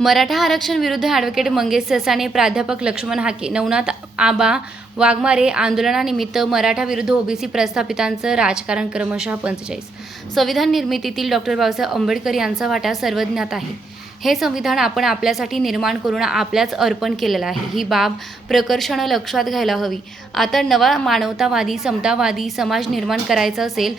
मराठा आरक्षण विरुद्ध ॲडव्होकेट मंगेश ससाणे प्राध्यापक लक्ष्मण हाके नवनाथ आबा वाघमारे आंदोलनानिमित्त मराठा विरुद्ध ओबीसी प्रस्थापितांचं राजकारण क्रमशः पंचेचाळीस. संविधान निर्मितीतील डॉक्टर बाबासाहेब आंबेडकर यांचा वाटा सर्वज्ञात आहे. हे संविधान आपण आपल्यासाठी निर्माण करून आपल्याच अर्पण केलेलं आहे. ही बाब प्रकर्षानं लक्षात घ्यायला हवी. आता नवा मानवतावादी समतावादी समाज निर्माण करायचा असेल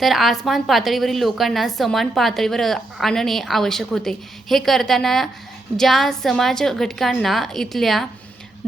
तर आसमान पातळीवरील लोकांना समान पातळीवर आणणे आवश्यक होते. हे करताना ज्या समाज घटकांना इथल्या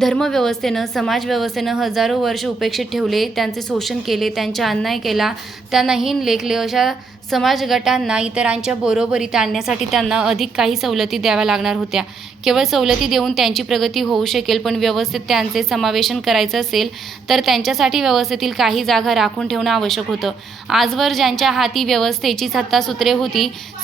धर्मव्यवस्थेनं समाजव्यवस्थेनं हजारो वर्ष उपेक्षित ठेवले त्यांचे शोषण केले त्यांचा अन्याय केला. त्यांना हीन लेखले अशा समाजगटांना इतरांच्या बरोबरीत आणण्यासाठी त्यांना अधिक काही सवलती द्याव्या लागणार होत्या. केवळ सवलती देऊन त्यांची प्रगती होऊ शकेल पण व्यवस्थेत त्यांचे समावेशन करायचं असेल तर त्यांच्यासाठी व्यवस्थेतील काही जागा राखून ठेवणं आवश्यक होतं. आजवर ज्यांच्या हाती व्यवस्थेची सत्तासूत्रे होती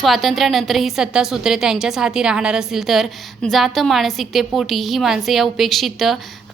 स्वातंत्र्यानंतर ही सत्तासूत्रे त्यांच्याच हाती राहणार असतील तर जात मानसिकतेपोटी ही माणसे या उपेक्षित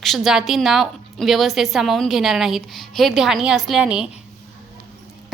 क्ष- जातींना व्यवस्थेत सामावून घेणार नाहीत. हे ध्यानी असल्याने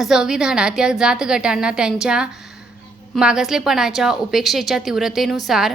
संविधानात या जात गटांना त्यांच्या मागासलेपणाच्या उपेक्षेच्या तीव्रतेनुसार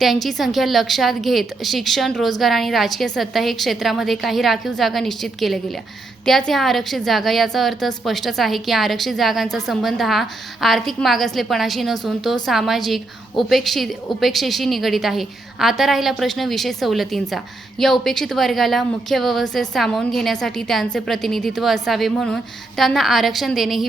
त्यांची संख्या लक्षात घेत शिक्षण रोजगार आणि राजकीय सत्ता हे क्षेत्रामध्ये काही राखीव जागा निश्चित केल्या गेल्या. त्याच ह्या आरक्षित जागा याचा अर्थ स्पष्टच आहे की आरक्षित जागांचा संबंध हा आर्थिक मागासलेपणाशी नसून तो सामाजिक उपेक्षित उपेक्षेशी निगडीत आहे. आता राहिला प्रश्न विशेष सवलतींचा. या उपेक्षित वर्गाला मुख्य व्यवस्थेत सामावून घेण्यासाठी त्यांचे प्रतिनिधित्व असावे म्हणून त्यांना आरक्षण देणे ही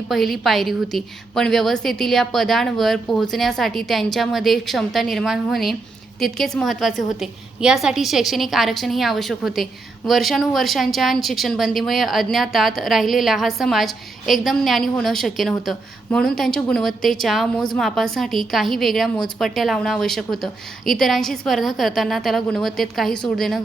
पहिली पायरी होती. पण व्यवस्थेतील या पदांवर पोहोचण्यासाठी त्यांच्यामध्ये क्षमता निर्माण होणे तितकेच महत्त्वाचे होते. यासाठी शैक्षणिक आरक्षणही आवश्यक होते. वर्षानुवर्षांच्या शिक्षणबंदीमुळे अज्ञातात राहिलेला हा समाज एकदम ज्ञानी होणं शक्य नव्हतं. म्हणून त्यांच्या गुणवत्तेच्या मोजमापासाठी काही वेगळ्या मोजपट्ट्या लावणं आवश्यक होतं. इतरांशी स्पर्धा करताना त्याला गुणवत्तेत काही सूट देणं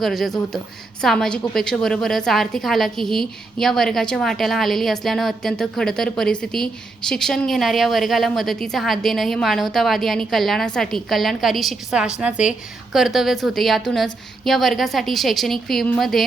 गरजेचं होतं. सामाजिक उपेक्षेबरोबरच आर्थिक हालाकीही या वर्गाच्या वाट्याला आलेली असल्यानं अत्यंत खडतर परिस्थिती शिक्षण घेणाऱ्या वर्गाला मदतीचा हात देणं हे मानवतावादी आणि कल्याणासाठी कल्याणकारी शिक शासनाचे कर्तव्यच होते. यातूनच या वर्गासाठी शैक्षणिक फीमध्ये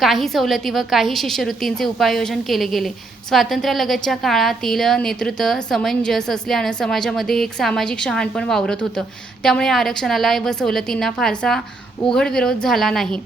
काही सवलती व काही शिष्यवृत्तींचे उपाययोजन केले गेले. स्वातंत्र्यालगतच्या काळातील नेतृत्व समंजस असल्यानं समाजामध्ये एक सामाजिक शहाणपण वावरत होतं. त्यामुळे आरक्षणाला व सवलतींना फारसा उघड विरोध झाला नाही.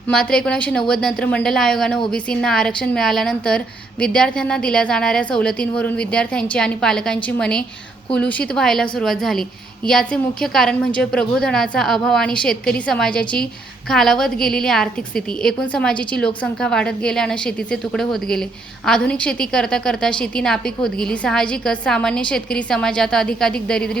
मात्र एकोणीसशे नव्वद नंतर मंडल आयोगानं ओबीसींना आरक्षण मिळाल्यानंतर विद्यार्थ्यांना दिल्या जाणाऱ्या सवलतींवरून विद्यार्थ्यांची आणि पालकांची मने कुलुषित व्हायला सुरुवात झाली. याचे मुख्य कारण म्हणजे प्रबोधनाचा अभाव आणि शेतकरी समाजाची खालावत गेलेली आर्थिक स्थिती. एकूण समाजाची लोकसंख्या वाढत गेल्यानं शेतीचे तुकडे होत गेले. आधुनिक शेती करता करता शेती नापीक होत गेली. साहजिकच सामान्य शेतकरी समाजात अधिकाधिक दरिद्री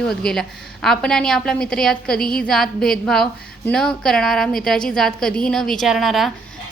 होत गेला. आपण आणि आपला मित्र यात कधीही जात भेदभाव न करणारा मित्राची जात कधीही न विचारणारा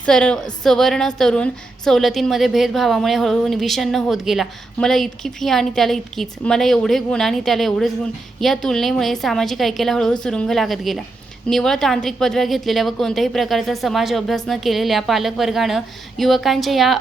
सर सवर्ण तरुण सवलतींमध्ये भेदभावामुळे हळूहळू विषण्ण होत गेला. मला इतकी फी आणि त्याला इतकीच. मला एवढे गुण आणि त्याला एवढेच गुण या तुलनेमुळे सामाजिक ऐक्याला हळूहळू सुरुंग लागत गेला. निवळ तांत्रिक पदव्या घेतलेल्या व कोणत्याही प्रकारचा समाज अभ्यास न केलेल्या पालकवर्गानं युवकांच्या या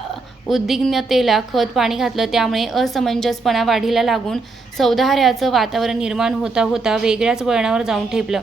उद्विग्नतेला खत पाणी घातलं. त्यामुळे असमंजसपणा वाढीला लागून सौदाहार्याचं वातावरण निर्माण होता होता वेगळ्याच वळणावर जाऊन ठेपलं.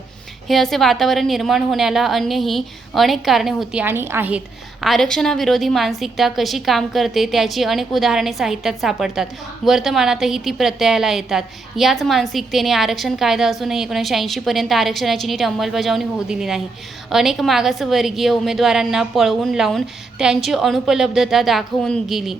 हे असे वातावरण निर्माण होण्याला अन्यही अनेक कारणे होती आणि आहेत. आरक्षणाविरोधी मानसिकता कशी काम करते त्याची अनेक उदाहरणे साहित्यात सापडतात. वर्तमानातही ती प्रत्ययाला येतात. याच मानसिकतेने आरक्षण कायदा असूनही एकोणीसशे ऐंशीपर्यंत आरक्षणाची नीट अंमलबजावणी होऊ दिली नाही. अनेक मागासवर्गीय उमेदवारांना पळवून लावून त्यांची अनुपलब्धता दाखवून गेली.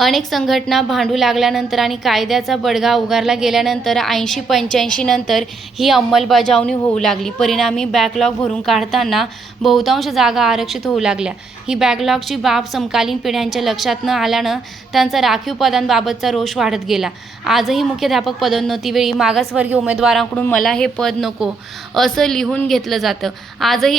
अनेक संघटना भांडू लागल्यानंतर आणि कायद्याचा बडगा उगारला गेल्यानंतर ऐंशी पंच्याऐंशी नंतर ही अंमलबजावणी होऊ लागली. परिणामी बॅकलॉग भरून काढताना बहुतांश जागा आरक्षित होऊ लागल्या. ही बॅकलॉगची बाब समकालीन पिढ्यांच्या लक्षात न आल्यानं त्यांचा राखीव पदांबाबतचा रोष वाढत गेला. आजही मुख्याध्यापक पदोन्नतीवेळी मागासवर्गीय उमेदवारांकडून मला हे पद नको असं लिहून घेतलं जातं. आजही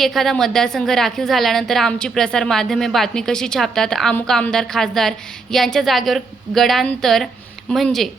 एखादा मतदारसंघ राखीव झाल्यानंतर आमची प्रसार माध्यमे बातमी कशी छापतात? अमुक आमदार खासदार यांच्या जागेवर गडांतर म्हणजे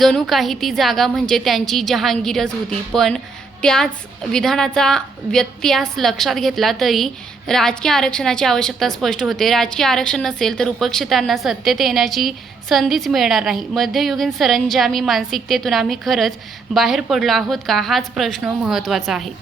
जणू काही ती जागा म्हणजे त्यांची जहांगीरच होती. पण त्याच विधानाचा व्यत्यास लक्षात घेतला तरी राजकीय आरक्षणाची आवश्यकता स्पष्ट होते. राजकीय आरक्षण नसेल तर उपक्षितांना सत्तेत येण्याची संधीच मिळणार नाही. मध्ययुगीन सरंजामी मानसिकतेतून आम्ही खरंच बाहेर पडलो आहोत का? हाच प्रश्न महत्त्वाचा आहे.